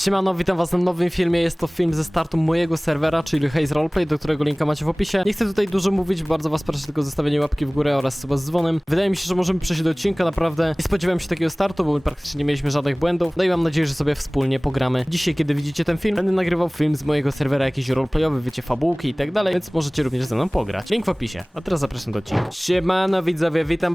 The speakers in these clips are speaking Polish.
Siemano, witam was na nowym filmie. Jest to film ze startu mojego serwera, czyli Haze Roleplay, do którego linka macie w opisie. Nie chcę tutaj dużo mówić, bardzo was proszę tylko zostawienie łapki w górę oraz suba z dzwonem. Wydaje mi się, że możemy przejść do odcinka, naprawdę nie spodziewałem się takiego startu, bo praktycznie nie mieliśmy żadnych błędów. No i mam nadzieję, że sobie wspólnie pogramy. Dzisiaj, kiedy widzicie ten film, będę nagrywał film z mojego serwera jakiś roleplayowy, wiecie, fabułki i tak dalej, więc możecie również ze mną pograć. Link w opisie. A teraz zapraszam do odcinka. Siemano widzowie, witam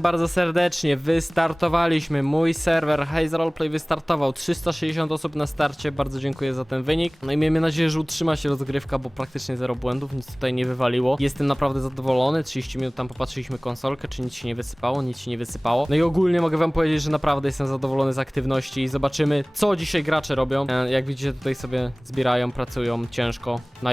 bardzo serdecznie. Wystartowaliśmy. Mój serwer Haze Roleplay wystartował. 360 osób na starcie. Bardzo dziękuję za ten wynik. No i miejmy nadzieję, że utrzyma się rozgrywka, bo praktycznie zero błędów, nic tutaj nie wywaliło. Jestem naprawdę zadowolony. 30 minut tam popatrzyliśmy konsolkę, czy nic się nie wysypało, nic się nie wysypało. No i ogólnie mogę wam powiedzieć, że naprawdę jestem zadowolony z aktywności i zobaczymy, co dzisiaj gracze robią. E, Jak widzicie, tutaj sobie zbierają, pracują ciężko na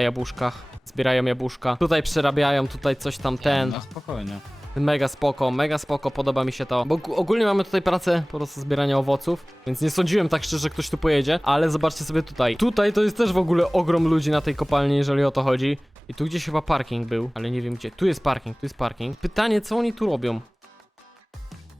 jabłuszkach. Zbierają jabłuszka. Tutaj przerabiają, tutaj coś tam ten. No spokojnie. Mega spoko, mega spoko, podoba mi się to. Bo ogólnie mamy tutaj pracę po prostu zbierania owoców, więc nie sądziłem tak szczerze, że ktoś tu pojedzie, ale zobaczcie sobie tutaj. Tutaj to jest też w ogóle ogrom ludzi na tej kopalni, jeżeli o to chodzi. I tu gdzieś chyba parking był, ale nie wiem gdzie. Tu jest parking, tu jest parking. Pytanie, co oni tu robią?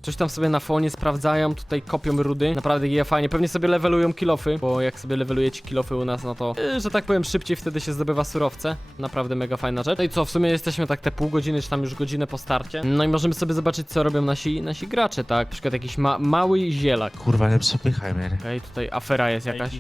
Coś tam sobie na fonie sprawdzają, tutaj kopią rudy. Naprawdę giga fajnie. Pewnie sobie levelują kilofy, bo jak sobie levelujecie kilofy u nas, no to, yy, że tak powiem, szybciej wtedy się zdobywa surowce. Naprawdę mega fajna rzecz. No i co, w sumie jesteśmy tak te pół godziny, czy tam już godzinę po starcie. No i możemy sobie zobaczyć, co robią nasi, nasi gracze, tak? Na przykład jakiś ma mały zielak. Kurwa, nie przepychaj mnie. Okej, tutaj afera jest jakaś.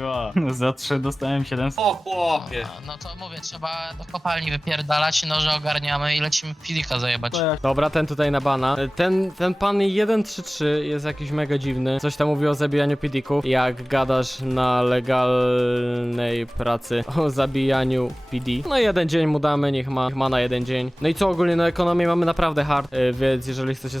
Za trzy dostałem 700. O chłopie. No, no to mówię, trzeba do kopalni wypierdalać, noże ogarniamy i lecimy filika zajebać. Dobra, ten tutaj na bana. Ten, ten pan 133 jest jakiś mega dziwny. Coś tam mówi o zabijaniu pidików. Jak gadasz na legalnej pracy o zabijaniu PD. No jeden dzień mu damy, niech ma, niech ma na jeden dzień. No i co ogólnie na ekonomię mamy naprawdę hard, y, więc jeżeli chcecie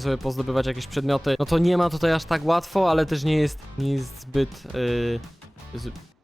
sobie pozdobywać jakieś przedmioty, no to nie ma tutaj aż tak łatwo, ale też nie jest, nie jest zbyt... y,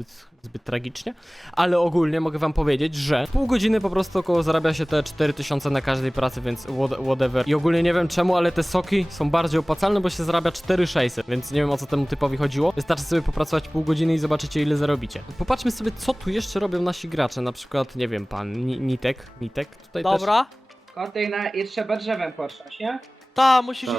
zbyt zbyt tragicznie, ale ogólnie mogę wam powiedzieć, że w pół godziny po prostu około zarabia się te 4000 na każdej pracy, więc what- whatever. I ogólnie nie wiem czemu, ale te soki są bardziej opłacalne, bo się zarabia 4600, więc nie wiem o co temu typowi chodziło. Wystarczy sobie popracować pół godziny i zobaczycie ile zarobicie. Popatrzmy sobie co tu jeszcze robią nasi gracze, na przykład, nie wiem, pan Ni Nitek, Nitek tutaj też. Dobra. Kotek na i trzeba drzewem potrząść, nie? Ta, musisz iść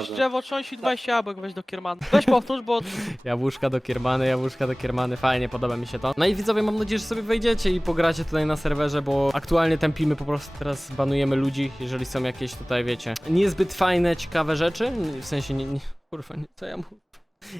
Dobra. drzewo trząść i 20 jabłek weź do kiermana. Weź powtórz, bo Jabłuszka do kiermany, jabłuszka do kiermany, fajnie, podoba mi się to. No i widzowie, mam nadzieję, że sobie wejdziecie i pogracie tutaj na serwerze, bo aktualnie tępimy, po prostu teraz banujemy ludzi, jeżeli są jakieś tutaj, wiecie, niezbyt fajne, ciekawe rzeczy, w sensie, nie, nie kurwa, nie, co ja mówię?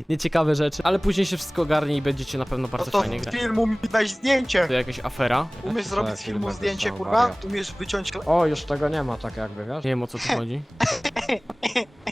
Nieciekawe rzeczy, ale później się wszystko ogarnie i będziecie na pewno bardzo No to fajnie grać. filmu mi dać zdjęcie. To jakaś afera. Umiesz zrobić z filmu zdjęcie, kurwa? Umiesz wyciąć kla- O, już tego nie ma, tak jakby, wiesz? Nie wiem o co tu chodzi.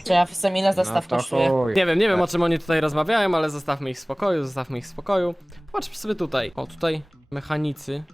Czy ja w ile zestaw no to kosztuje? chuj. Nie wiem, nie wiem o czym oni tutaj rozmawiają, ale zostawmy ich w spokoju, zostawmy ich w spokoju. Popatrzmy sobie tutaj. O, tutaj mechanicy.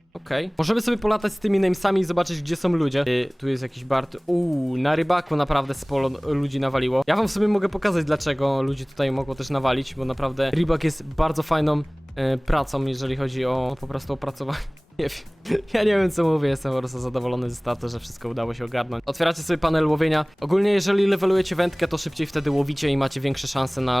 Okej. Możemy sobie polatać z tymi namesami i zobaczyć, gdzie są ludzie. Y, tu jest jakiś Bart. Uuu, na rybaku naprawdę sporo ludzi nawaliło. Ja wam w sumie mogę pokazać, dlaczego ludzi tutaj mogło też nawalić, bo naprawdę rybak jest bardzo fajną y, pracą, jeżeli chodzi o po prostu opracowanie. Nie wiem. Ja nie wiem co mówię, jestem po prostu zadowolony ze startu, że wszystko udało się ogarnąć. Otwieracie sobie panel łowienia. Ogólnie jeżeli levelujecie wędkę, to szybciej wtedy łowicie i macie większe szanse na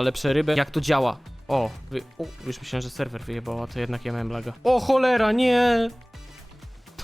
lepsze ryby. Jak to działa? O, wy... o już myślałem, że serwer wyjebał, a to jednak ja miałem laga. O cholera, nie!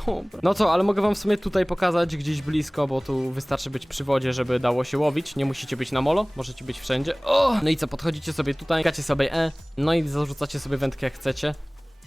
Dobra. No co, ale mogę wam w sumie tutaj pokazać gdzieś blisko, bo tu wystarczy być przy wodzie, żeby dało się łowić. Nie musicie być na molo, możecie być wszędzie. O! No i co, podchodzicie sobie tutaj, klikacie sobie E, no i zarzucacie sobie wędkę jak chcecie.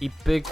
I pyk.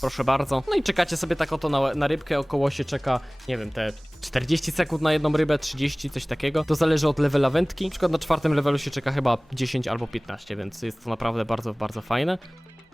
Proszę bardzo. No i czekacie sobie tak oto na, na rybkę, około się czeka, nie wiem, te 40 sekund na jedną rybę, 30, coś takiego. To zależy od levela wędki. Na przykład na czwartym levelu się czeka chyba 10 albo 15, więc jest to naprawdę bardzo, bardzo fajne.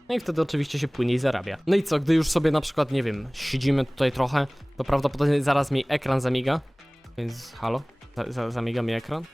No i wtedy oczywiście się płynniej zarabia. No i co, gdy już sobie na przykład, nie wiem, siedzimy tutaj trochę, to prawdopodobnie zaraz mi ekran zamiga. Więc halo? Za, za, zamiga mi ekran?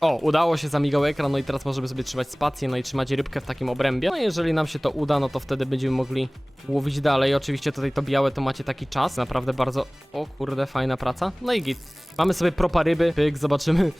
O, udało się, zamigał ekran, no i teraz możemy sobie trzymać spację, no i trzymać rybkę w takim obrębie. No i jeżeli nam się to uda, no to wtedy będziemy mogli łowić dalej. Oczywiście tutaj to białe to macie taki czas, naprawdę bardzo, o kurde, fajna praca. No i git. Mamy sobie propa ryby, pyk, zobaczymy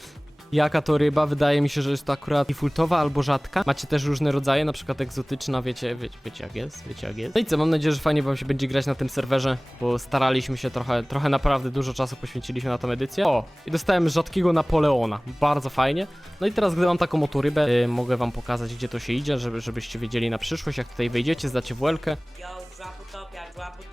Jaka to ryba? Wydaje mi się, że jest to akurat defaultowa albo rzadka. Macie też różne rodzaje, na przykład egzotyczna, wiecie, wiecie, wiecie jak jest, wiecie jak jest. No i co, mam nadzieję, że fajnie wam się będzie grać na tym serwerze, bo staraliśmy się trochę, trochę naprawdę dużo czasu poświęciliśmy na tę edycję. O, i dostałem rzadkiego Napoleona, bardzo fajnie. No i teraz, gdy mam taką oto rybę, yy, mogę wam pokazać, gdzie to się idzie, żeby, żebyście wiedzieli na przyszłość, jak tutaj wejdziecie, zdacie WL-kę.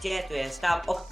Gdzie tu jest? Tam, o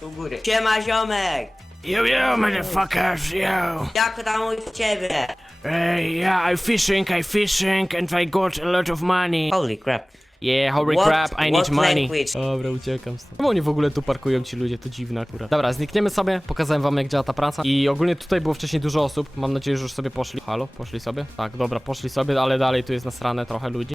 tu góry. Siema ziomek! Yo, yo, motherfuckers, yo. Jak tam u ciebie? Hey, yeah, I fishing, I fishing, and I got a lot of money. Holy crap. Yeah, holy What- crap, I need what money. language? Dobra, uciekam stąd. Czemu oni w ogóle tu parkują ci ludzie, to dziwne akurat. Dobra, znikniemy sobie, pokazałem wam jak działa ta praca. I ogólnie tutaj było wcześniej dużo osób, mam nadzieję, że już sobie poszli. Halo, poszli sobie? Tak, dobra, poszli sobie, ale dalej tu jest nasrane trochę ludzi.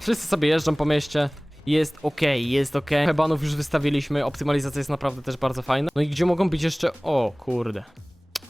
Wszyscy sobie jeżdżą po mieście. Jest okej, jest okej. Hebanów już wystawiliśmy, optymalizacja jest naprawdę też bardzo fajna. No i gdzie mogą być jeszcze... O, kurde.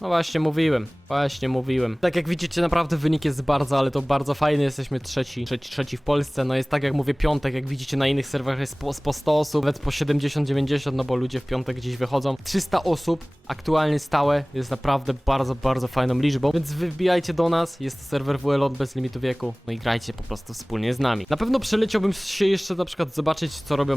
No właśnie mówiłem, właśnie mówiłem. Tak jak widzicie, naprawdę wynik jest bardzo, ale to bardzo fajny. Jesteśmy trzeci, trzeci, trzeci w Polsce. No jest tak jak mówię, piątek, jak widzicie na innych serwerach jest po, po 100 osób, nawet po 70-90, no bo ludzie w piątek gdzieś wychodzą. 300 osób aktualnie stałe jest naprawdę bardzo, bardzo fajną liczbą, więc wybijajcie do nas. Jest to serwer WLOT bez limitu wieku. No i grajcie po prostu wspólnie z nami. Na pewno przeleciałbym się jeszcze na przykład zobaczyć, co robią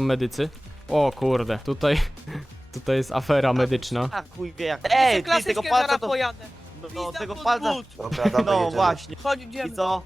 medycy. O kurde, tutaj... Tutaj jest afera medyczna. A chuj wie jak. Ej, ty tego palca to... pojadę. No, no Pizda tego pod palca... but. No właśnie. Chodź, I idziemy. co?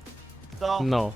Co? No.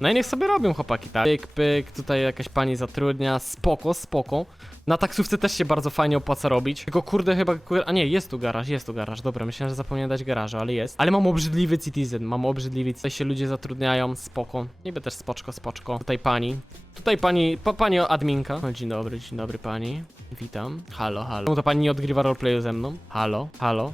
No i niech sobie robią chłopaki, tak? Pyk, pyk, tutaj jakaś pani zatrudnia, spoko, spoko. Na taksówce też się bardzo fajnie opłaca robić. Tylko kurde chyba, a nie, jest tu garaż, jest tu garaż, dobra, myślałem, że zapomniałem dać garażu, ale jest. Ale mam obrzydliwy citizen, mam obrzydliwy, tutaj się ludzie zatrudniają, spoko. Niby też spoczko, spoczko. Tutaj pani, tutaj pani, pa, pani adminka. O, dzień dobry, dzień dobry pani. Witam. Halo, halo. Czemu to pani nie odgrywa roleplayu ze mną? Halo, halo,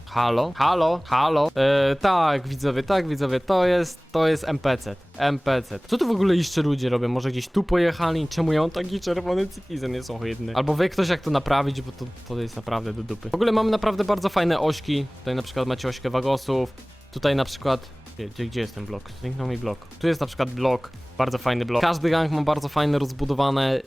halo, halo, halo. Eee, tak, widzowie, tak, widzowie, to jest, to jest NPC. NPC. Co tu w ogóle jeszcze ludzie robią? Może gdzieś tu pojechali? Czemu ja mam taki czerwony citizen jest ohydny? Albo wie ktoś jak to naprawić, bo to, to jest naprawdę do dupy. W ogóle mamy naprawdę bardzo fajne ośki. Tutaj na przykład macie ośkę wagosów. Tutaj na przykład... Gdzie, gdzie, jest ten blok? Zniknął mi blok. Tu jest na przykład blok, bardzo fajny blok. Każdy gang ma bardzo fajne, rozbudowane,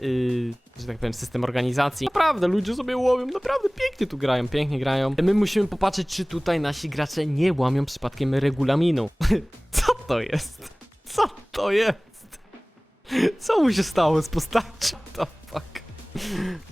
yy, że tak powiem, system organizacji. Naprawdę, ludzie sobie łowią, naprawdę pięknie tu grają, pięknie grają. My musimy popatrzeć, czy tutaj nasi gracze nie łamią przypadkiem regulaminu. Co to jest? Co to jest? Co mu się stało z postacią? The fuck?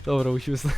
Dobra, musimy, st-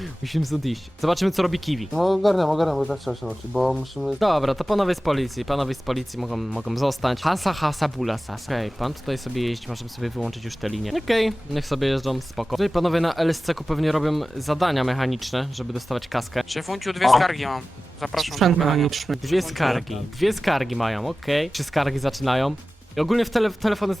musimy stąd iść. Zobaczymy, co robi Kiwi. No ogarniam, ogarniam, bo tak trzeba się nauczyć, bo musimy... Dobra, to panowie z policji, panowie z policji mogą, mogą zostać. Hasa, hasa, bula, sasa. Okej, pan tutaj sobie jeździ, możemy sobie wyłączyć już te linie. Okej, niech sobie jeżdżą, spoko. Tutaj panowie na LSC-ku pewnie robią zadania mechaniczne, żeby dostawać kaskę. Szefunciu, dwie skargi mam. Zapraszam do pogadania. Dwie skargi, dwie skargi mają, okej. Trzy skargi zaczynają. I ogólnie w tele, telefon jest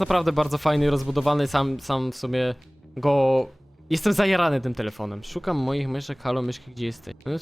naprawdę bardzo fajny i rozbudowany, sam, sam w sumie go... Jestem zajarany tym telefonem. Szukam moich myszek, halo myszki, gdzie jesteś? No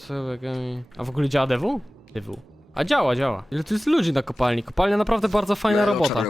A w ogóle działa DW? DW. A działa, działa. Ile tu jest ludzi na kopalni? Kopalnia naprawdę bardzo fajna robota.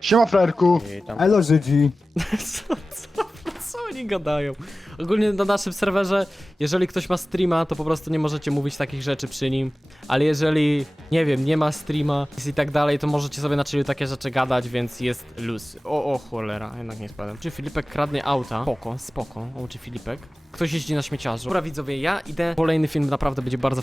Siema frajerku! Elo Żydzi! co, co, co oni gadają? Ogólnie na naszym serwerze, jeżeli ktoś ma streama, to po prostu nie możecie mówić takich rzeczy przy nim. Ale jeżeli, nie wiem, nie ma streama i tak dalej, to możecie sobie na chillu takie rzeczy gadać, więc jest luz. O, o cholera, jednak nie spadłem. Czy Filipek kradnie auta? Spoko, spoko. O, czy Filipek? Ktoś jeździ na śmieciarzu. Dobra widzowie, ja idę. Kolejny film naprawdę będzie bardzo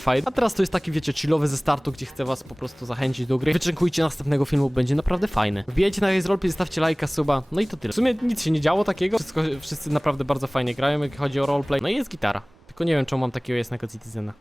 fajny. A teraz to jest taki, wiecie, chillowy ze startu, gdzie chcę was po prostu zachęcić do gry. Wyczekujcie następnego filmu, będzie naprawdę fajny. Wbijajcie na Raze Roleplay, zostawcie lajka, suba. No i to tyle. W sumie nic się nie działo takiego. Wszystko, wszyscy naprawdę bardzo fajnie grają, jak chodzi o roleplay. No i jest gitara. Tylko nie wiem, czemu mam takiego jasnego Citizena.